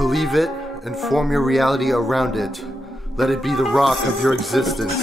Believe it and form your reality around it. Let it be the rock of your existence.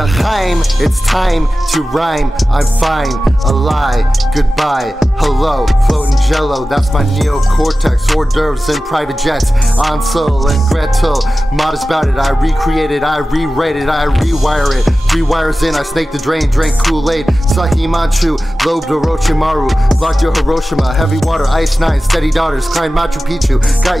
It's time to rhyme. I'm fine, a lie, goodbye, hello, floating jello. That's my neocortex, hors d'oeuvres and private jets. Ansel and Gretel, modest about it. I recreate it, I rewrite it, I rewire it. Rewires in, I snake the drain, drink Kool-Aid. Sahi Manchu, Lobe to Orochimaru, blocked your Hiroshima. Heavy water, ice nine, steady daughters, climb Machu Picchu. Got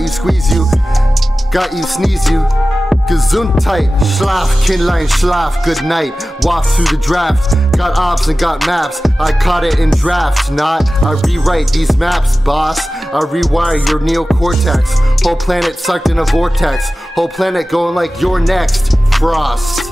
you, squeeze you, got you, sneeze you. Gesundheit, Schlaf, Kindlein, Schlaf, good night. Walk through the draft, got ops and got maps. I caught it in draft, not. I rewrite these maps, boss. I rewire your neocortex. Whole planet sucked in a vortex. Whole planet going like you're next. Frost.